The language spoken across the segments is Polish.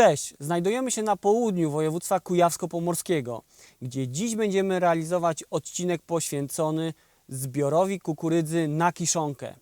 Cześć, znajdujemy się na południu województwa kujawsko-pomorskiego, gdzie dziś będziemy realizować odcinek poświęcony zbiorowi kukurydzy na kiszonkę.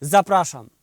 Zapraszam!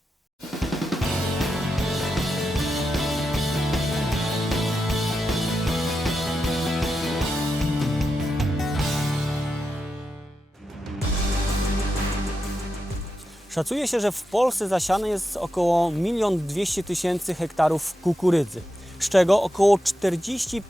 Szacuje się, że w Polsce zasiane jest około 1 200 tysięcy hektarów kukurydzy, z czego około 45%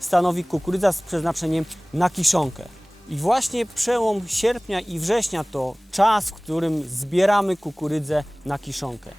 stanowi kukurydza z przeznaczeniem na kiszonkę. I właśnie przełom sierpnia i września to czas, w którym zbieramy kukurydzę na kiszonkę.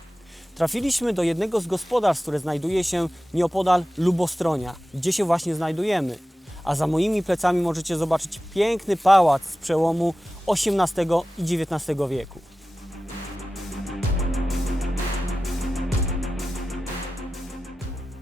Trafiliśmy do jednego z gospodarstw, które znajduje się nieopodal Lubostronia, gdzie się właśnie znajdujemy. A za moimi plecami możecie zobaczyć piękny pałac z przełomu XVIII i XIX wieku.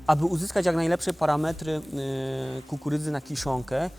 Aby uzyskać jak najlepsze parametry y, kukurydzy na kiszonkę,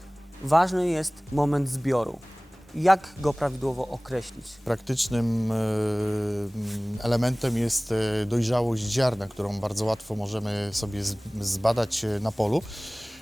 ważny jest moment zbioru. Jak go prawidłowo określić? Praktycznym e, elementem jest e, dojrzałość ziarna, którą bardzo łatwo możemy sobie zbadać na polu.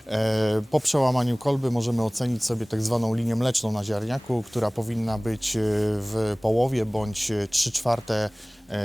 E, Po przełamaniu kolby możemy ocenić sobie tak zwaną linię mleczną na ziarniaku, która powinna być e, w połowie bądź 3 czwarte e,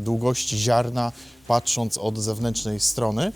długości ziarna, patrząc od zewnętrznej strony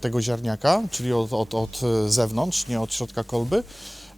tego ziarniaka, czyli od, od, od zewnątrz, nie od środka kolby.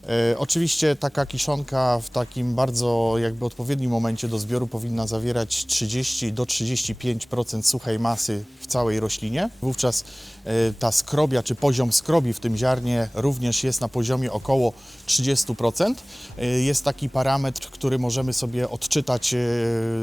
E, Oczywiście taka kiszonka w takim bardzo jakby odpowiednim momencie do zbioru powinna zawierać 30 do 35% suchej masy w całej roślinie. Wówczas e, ta skrobia czy poziom skrobi w tym ziarnie również jest na poziomie około 30%. E, Jest taki parametr, który możemy sobie odczytać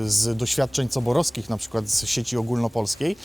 z doświadczeń coborowskich, na przykład z sieci ogólnopolskiej,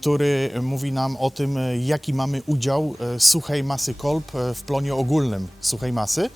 który mówi nam o tym, e, jaki mamy udział e, suchej masy kolb e, w plonie ogólnym suchej masy.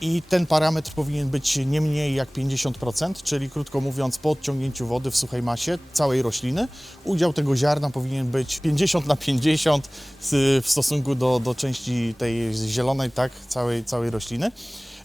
I ten parametr powinien być nie mniej jak 50%, czyli krótko mówiąc, po odciągnięciu wody w suchej masie całej rośliny, udział tego ziarna powinien być 50 na 50 z- w stosunku do, do części tej zielonej, tak, całej, całej rośliny.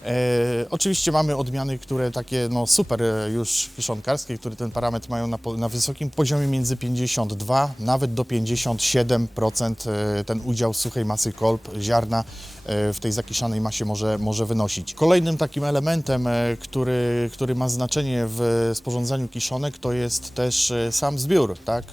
E, oczywiście mamy odmiany, które takie no, super e, już kiszonkarskie, które ten parametr mają na, na wysokim poziomie między 52 nawet do 57% e, ten udział suchej masy kolb, ziarna w tej zakiszanej masie może, może wynosić. Kolejnym takim elementem, który, który ma znaczenie w sporządzaniu kiszonek, to jest też sam zbiór, tak?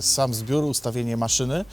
Sam zbiór, ustawienie maszyny.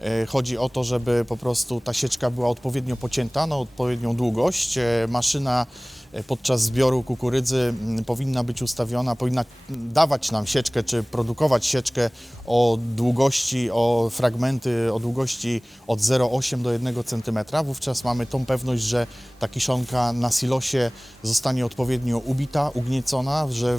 E, Chodzi o to, żeby po prostu ta sieczka była odpowiednio pocięta na odpowiednią długość. E, Maszyna e, podczas zbioru kukurydzy mm, powinna być ustawiona, powinna dawać nam sieczkę, czy produkować sieczkę o długości, o fragmenty o długości od 0,8 do 1 cm. Wówczas mamy tą pewność, że ta kiszonka na silosie zostanie odpowiednio ubita, ugniecona, że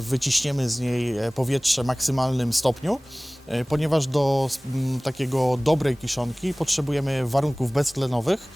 wyciśniemy z niej powietrze w maksymalnym stopniu. E, ponieważ do mm, takiego dobrej kiszonki potrzebujemy warunków beztlenowych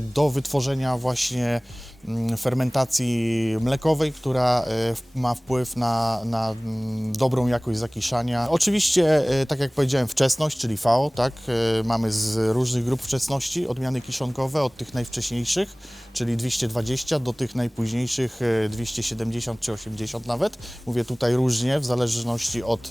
do wytworzenia właśnie mm, fermentacji mlekowej, która e, ma wpływ na, na mm, dobrą jakość zakiszania. Oczywiście, e, tak jak powiedziałem, wczesność, czyli FAO, tak, e, mamy z różnych grup wczesności odmiany kiszonkowe, od tych najwcześniejszych, czyli 220 do tych najpóźniejszych e, 270 czy 80 nawet. Mówię tutaj różnie, w zależności od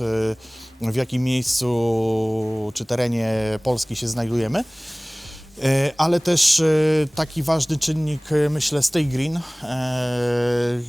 e, w jakim miejscu czy terenie Polski się znajdujemy. E, Ale też e, taki ważny czynnik, e, myślę, stay green,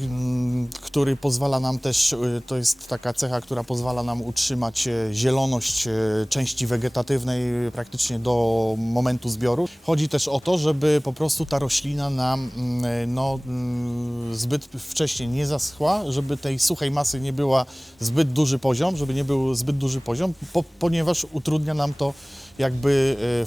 mm, który pozwala nam też, to jest taka cecha, która pozwala nam utrzymać zieloność części wegetatywnej praktycznie do momentu zbioru. Chodzi też o to, żeby po prostu ta roślina nam mm, no, mm, zbyt wcześnie nie zaschła, żeby tej suchej masy nie była zbyt duży poziom, żeby nie był zbyt duży poziom, po, ponieważ utrudnia nam to jakby e,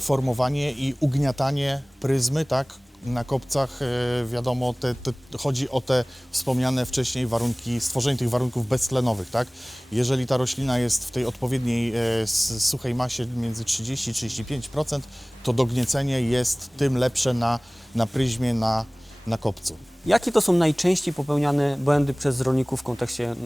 formowanie i ugniatanie pryzmy, tak? Na kopcach e, wiadomo, te, te, chodzi o te wspomniane wcześniej warunki, stworzenie tych warunków beztlenowych, tak? Jeżeli ta roślina jest w tej odpowiedniej e, suchej masie między 30 i 35%, to dogniecenie jest tym lepsze na, na pryzmie, na, na kopcu. Jakie to są najczęściej popełniane błędy przez rolników w kontekście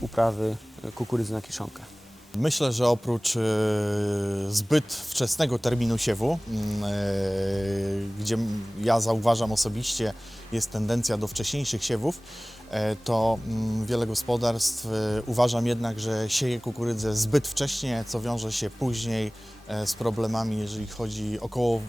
uprawy kukurydzy na kiszonkę? Myślę, że oprócz e, zbyt wczesnego terminu siewu, mm, e, gdzie ja zauważam osobiście jest tendencja do wcześniejszych siewów, e, to mm, wiele gospodarstw uważam jednak, że sieje kukurydzę zbyt wcześnie, co wiąże się później z problemami, jeżeli chodzi około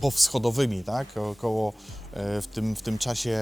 powschodowymi, tak? Około e, w tym, w tym czasie,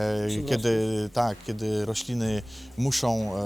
kiedy, tak, kiedy rośliny muszą e,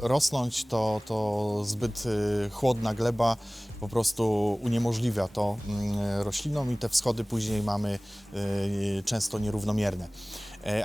rosnąć, to, to zbyt e, chłodna gleba po prostu uniemożliwia to mm, roślinom i te wschody później mamy często nierównomierne.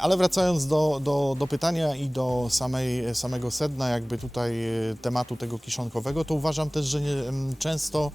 Ale wracając do, do, do pytania i do samej, samego sedna, jakby tutaj tematu tego kiszonkowego, to uważam też, że nie, m, często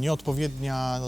nieodpowiednia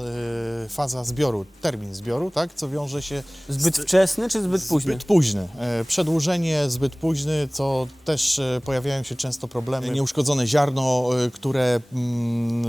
e, faza zbioru, termin zbioru, tak, co wiąże się Zbyt wczesny czy zbyt późny? Zbyt późny. E, Przedłużenie zbyt późny, co też e, pojawiają się często problemy. Nieuszkodzone ziarno, e, które mm, e,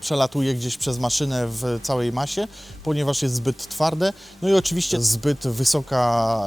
przelatuje gdzieś przez maszynę w całej masie, ponieważ jest zbyt twarde. No i oczywiście zbyt wysoka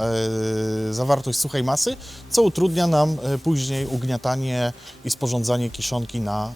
e, zawartość suchej masy, co utrudnia nam e, później ugniatanie i sporządzanie kiszonki na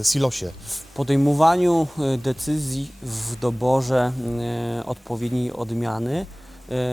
e, silosie. W podejmowaniu y, decyzji w doborze y, odpowiedniej odmiany,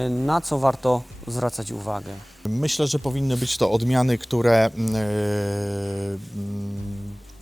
y, na co warto zwracać uwagę? Myślę, że powinny być to odmiany, które e,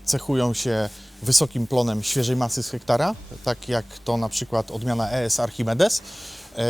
cechują się wysokim plonem świeżej masy z hektara, tak jak to na przykład odmiana ES Archimedes. E,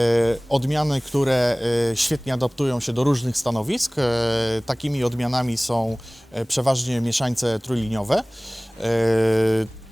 Odmiany, które e, świetnie adaptują się do różnych stanowisk. E, Takimi odmianami są e, przeważnie mieszańce trójliniowe. E,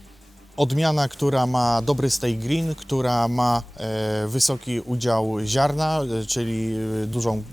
Odmiana, która ma dobry stay green, która ma e, wysoki udział ziarna, e, czyli dużą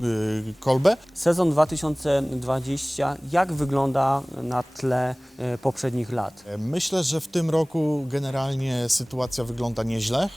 kolbę. Sezon 2020, jak wygląda na tle poprzednich lat? Myślę, że w tym roku generalnie sytuacja wygląda nieźle.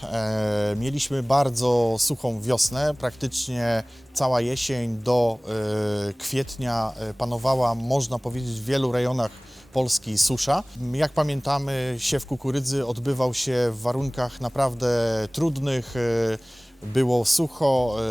Mieliśmy bardzo suchą wiosnę, praktycznie cała jesień do kwietnia panowała, można powiedzieć, w wielu rejonach Polski susza. Jak pamiętamy, siew kukurydzy odbywał się w warunkach naprawdę trudnych. e, Było sucho e,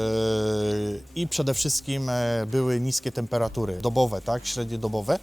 i przede wszystkim e, były niskie temperatury dobowe, tak, średnie dobowe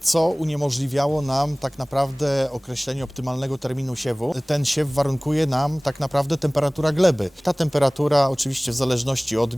co uniemożliwiało nam tak naprawdę określenie optymalnego terminu siewu. Ten siew warunkuje nam tak naprawdę temperatura gleby. Ta temperatura oczywiście w zależności od,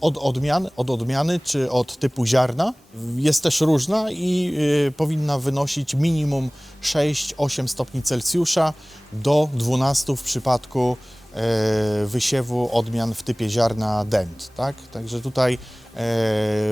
od, odmian, od odmiany czy od typu ziarna jest też różna i y, powinna wynosić minimum 6-8 stopni Celsjusza do 12 w przypadku e, wysiewu odmian w typie ziarna dent. Tak? Także tutaj e,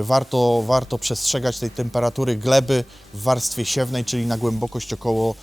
warto, warto przestrzegać tej temperatury gleby w warstwie siewnej, czyli na głębokość około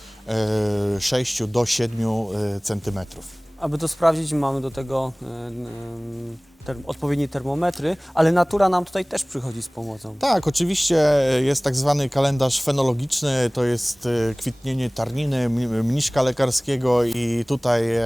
e, 6 do 7 e, centymetrów. Aby to sprawdzić, mamy do tego y, y, ter odpowiednie termometry, ale natura nam tutaj też przychodzi z pomocą. Tak, oczywiście jest tak zwany kalendarz fenologiczny, to jest e, kwitnienie tarniny, mniszka lekarskiego i tutaj e,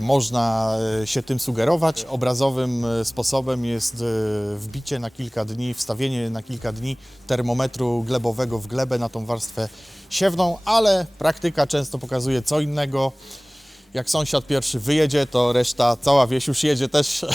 można e, się tym sugerować. Obrazowym e, sposobem jest e, wbicie na kilka dni, wstawienie na kilka dni termometru glebowego w glebę na tą warstwę siewną, ale praktyka często pokazuje co innego. Jak sąsiad pierwszy wyjedzie, to reszta, cała wieś już jedzie też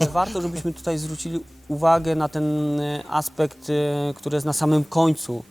Ale warto, żebyśmy tutaj zwrócili uwagę na ten y, aspekt, y, który jest na samym końcu,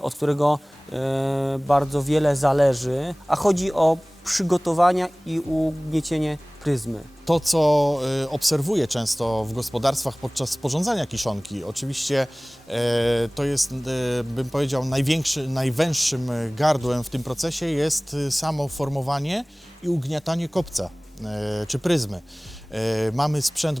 od którego y, bardzo wiele zależy, a chodzi o przygotowania i ugniecienie pryzmy. to, co obserwuję często w gospodarstwach podczas sporządzania kiszonki. Oczywiście e, to jest, e, bym powiedział, największy, najwęższym e, gardłem w tym procesie jest samo formowanie i ugniatanie kopca e, czy pryzmy. E, Mamy sprzęt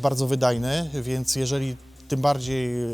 bardzo wydajny, więc jeżeli tym bardziej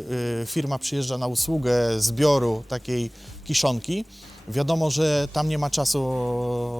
y, firma przyjeżdża na usługę zbioru takiej kiszonki, wiadomo, że tam nie ma czasu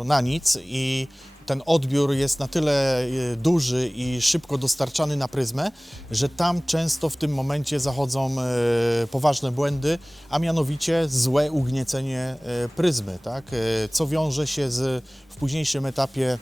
na nic i ten odbiór jest na tyle y, duży i szybko dostarczany na pryzmę, że tam często w tym momencie zachodzą e, poważne błędy, a mianowicie złe ugniecenie e, pryzmy, tak? E, co wiąże się z, w późniejszym etapie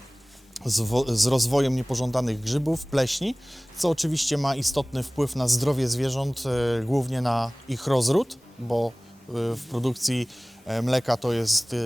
z, wo- z rozwojem niepożądanych grzybów, pleśni, co oczywiście ma istotny wpływ na zdrowie zwierząt, e, głównie na ich rozród, bo e, w produkcji e, mleka to jest e,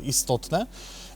istotne.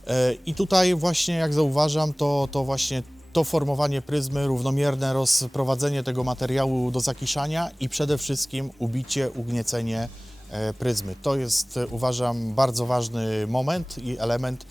E, I tutaj właśnie, jak zauważam, to, to właśnie to formowanie pryzmy, równomierne rozprowadzenie tego materiału do zakiszania i przede wszystkim ubicie, ugniecenie e, pryzmy. To jest, uważam, bardzo ważny moment i element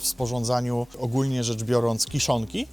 w sporządzaniu ogólnie rzecz biorąc kiszonki.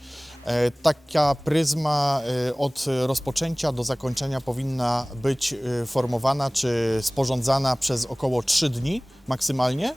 E, Taka pryzma e, od rozpoczęcia do zakończenia powinna być e, formowana czy sporządzana przez około 3 dni maksymalnie.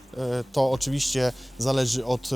To oczywiście zależy od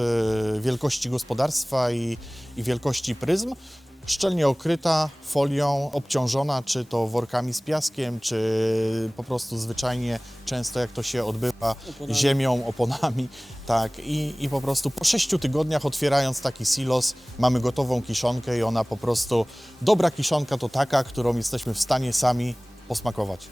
wielkości gospodarstwa i, i wielkości pryzm. Szczelnie okryta folią, obciążona, czy to workami z piaskiem, czy po prostu zwyczajnie, często jak to się odbywa, Oponami. ziemią, oponami, tak. I, I po prostu po 6 tygodniach otwierając taki silos, mamy gotową kiszonkę i ona po prostu, dobra kiszonka to taka, którą jesteśmy w stanie sami posmakować.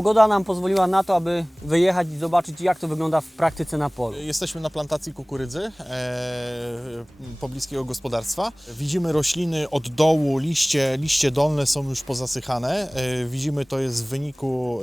Pogoda nam pozwoliła na to, aby wyjechać i zobaczyć, jak to wygląda w praktyce na polu. Jesteśmy na plantacji kukurydzy e, pobliskiego gospodarstwa. Widzimy rośliny od dołu, liście, liście dolne są już pozasychane. E, widzimy to jest w wyniku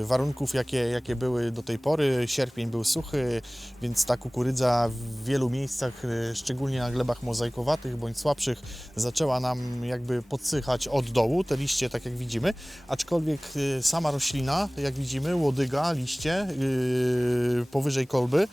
e, warunków, jakie, jakie były do tej pory. Sierpień był suchy, więc ta kukurydza w wielu miejscach, e, szczególnie na glebach mozaikowatych bądź słabszych, zaczęła nam jakby podsychać od dołu, te liście tak jak widzimy, aczkolwiek e, sama roślina, jak widzimy, łodyga, liście yy, powyżej kolby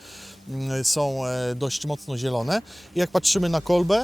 yy, są e, dość mocno zielone. I jak patrzymy na kolbę,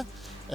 e,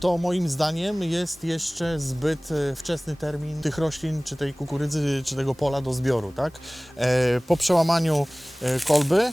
to moim zdaniem jest jeszcze zbyt e, wczesny termin tych roślin, czy tej kukurydzy, czy tego pola do zbioru. Tak? Po przełamaniu kolby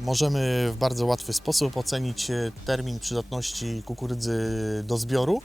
możemy w bardzo łatwy sposób ocenić e, termin przydatności kukurydzy do zbioru.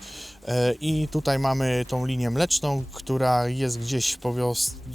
E, I tutaj mamy tą linię mleczną, która jest gdzieś,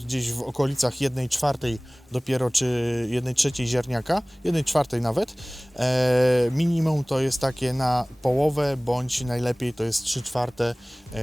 gdzieś w okolicach 1 czwartej dopiero, czy 1 trzeciej ziarniaka, 1 czwartej nawet. E, Minimum to jest takie na połowę, bądź najlepiej to jest 3 czwarte e,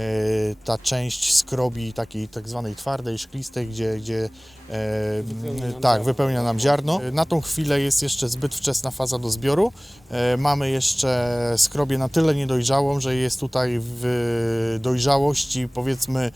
ta część skrobi takiej tak zwanej twardej, szklistej, gdzie, gdzie e, Wypełnia nam tak, ziarno. wypełnia nam ziarno. E, Na tą chwilę jest jeszcze zbyt wczesna faza do zbioru. E, Mamy jeszcze skrobię na tyle niedojrzałą, że jest tutaj w dojrzałości powiedzmy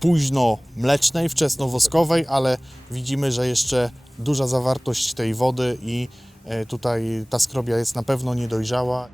późno mlecznej, wczesno woskowej, ale widzimy, że jeszcze duża zawartość tej wody i e, tutaj ta skrobia jest na pewno niedojrzała.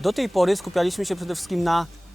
Do tej pory skupialiśmy się przede wszystkim na e,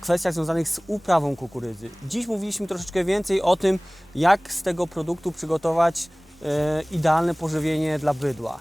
kwestiach związanych z uprawą kukurydzy. Dziś mówiliśmy troszeczkę więcej o tym, jak z tego produktu przygotować e, idealne pożywienie dla bydła.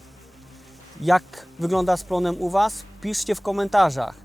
Jak wygląda z plonem u Was? Piszcie w komentarzach.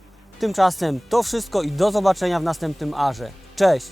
Tymczasem to wszystko i do zobaczenia w następnym arze. Cześć!